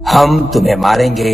हम तुम्हें मारेंगे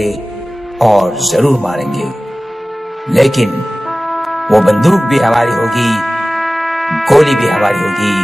और ज़रूर मारेंगे। लेकिन वो बंदूक भी हमारी होगी, गोली भी हमारी होगी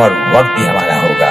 और वक्त भी हमारा होगा।